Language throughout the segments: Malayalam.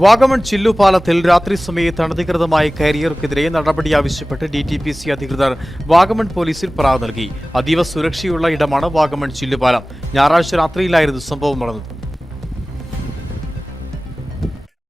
വാഗമൺ ചില്ലുപാലത്തിൽ രാത്രി സമയത്ത് അനധികൃതമായി കയറിയവർക്കെതിരെ നടപടി ആവശ്യപ്പെട്ട് ഡി ടി പി സി അധികൃതർ വാഗമൺ പോലീസിൽ പരാതി നൽകി. അതീവ സുരക്ഷയുള്ള ഇടമാണ് വാഗമൺ ചില്ലുപാലം. ഞായറാഴ്ച രാത്രിയിലായിരുന്നു സംഭവം നടന്നത്.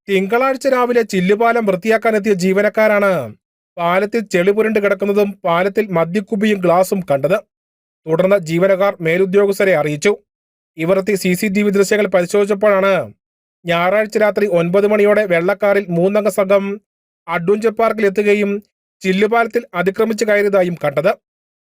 തിങ്കളാഴ്ച രാവിലെ ചില്ലുപാലം വൃത്തിയാക്കാനെത്തിയ ജീവനക്കാരാണ് പാലത്തിൽ ചെളി പുരണ്ട് കിടക്കുന്നതും പാലത്തിൽ മദ്യക്കുപ്പിയും ഗ്ലാസും കണ്ടത്. തുടർന്ന് ജീവനക്കാർ മേലുദ്യോഗസ്ഥരെ അറിയിച്ചു. ഇവർ എത്തി സി സി ടി വി ദൃശ്യങ്ങൾ പരിശോധിച്ചപ്പോഴാണ് ഞായറാഴ്ച രാത്രി ഒൻപത് മണിയോടെ വെള്ളക്കാറിൽ മൂന്നംഗ സംഘം അഡ്വഞ്ചർ പാർക്കിൽ എത്തുകയും ചില്ലുപാലത്തിൽ അതിക്രമിച്ചു കയറിയതായും കണ്ടത്.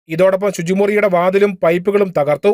ഇതോടൊപ്പം ശുചിമുറിയുടെ വാതിലും പൈപ്പുകളും തകർത്തു.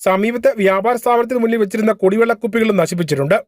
സമീപത്തെ വ്യാപാര സ്ഥാപനത്തിന് മുന്നിൽ വെച്ചിരുന്ന കുടിവെള്ളക്കുപ്പികളും നശിപ്പിച്ചിട്ടുണ്ട്.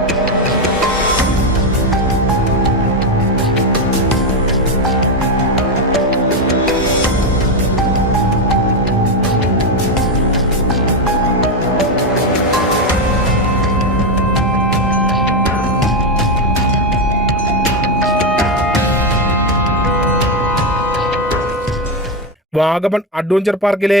വാഗമൺ അഡ്വഞ്ചർ പാർക്കിലെ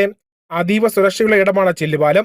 അതീവ സുരക്ഷയുള്ള ഇടമാണ് ചില്ലുപാലം.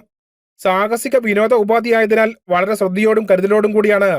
സാഹസിക വിനോദ ഉപാധിയായതിനാൽ വളരെ ശ്രദ്ധയോടും കരുതലോടും കൂടിയാണ്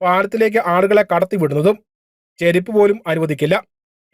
പാലത്തിലേക്ക് ആളുകളെ കടത്തിവിടുന്നതും ചെരുപ്പ് പോലും അനുവദിക്കില്ല.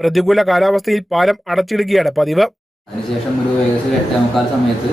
പ്രതികൂല കാലാവസ്ഥയിൽ പാലം അടച്ചിടുകയാണ് പതിവ്. അതിനുശേഷം ഒരു ഏകദേശം ഒരു എട്ടേ മുക്കാൽ സമയത്ത്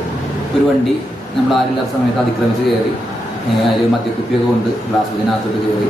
ഒരു വണ്ടി നമ്മൾ ആരില്ലാത്ത സമയത്ത് അതിക്രമിച്ച് കയറി അതിൽ മദ്യക്കുപ്പിയൊക്കെ കൊണ്ട് ഗ്ലാസ് ഇതിനകത്തോട്ട് കയറി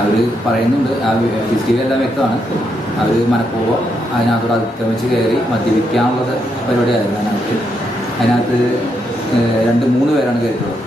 അവർ പറയുന്നുണ്ട് ആ ഹിസ്റ്ററി എല്ലാം വ്യക്തമാണ്. അവർ മനഃപൂർവം അതിനകത്തോട് അതിക്രമിച്ച് കയറി മദ്യപിക്കാനുള്ളത് പരിപാടിയായിരുന്നു അതിനകത്ത്. അതിനകത്ത് രണ്ട് മൂന്ന് പേരാണ് കയറിയിട്ടുള്ളത്.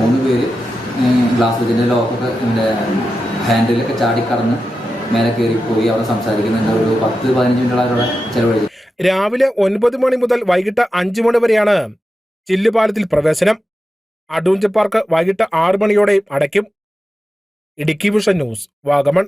മൂന്ന് പേര് ഗ്ലാസ് വെച്ചിന്റെ ലോക്കൊക്കെ ഇതിന്റെ ഹാൻഡിലൊക്കെ ചാടിക്കടന്ന് മേലെ കയറിപ്പോയി അവിടെ സംസാരിക്കുന്നുണ്ട് ഒരു പത്ത് പതിനഞ്ച് മിനിറ്റോളം അവരുടെ ചിലവഴിച്ചു രാവിലെ ഒൻപത് മണി മുതൽ വൈകിട്ട് അഞ്ചു മണി വരെയാണ് ചില്ലുപാലത്തിൽ പ്രവേശനം. അഡ്വഞ്ചർ പാർക്ക് വൈകിട്ട് ആറു മണിയോടെയും അടയ്ക്കും. Idukki vision news Vagamon.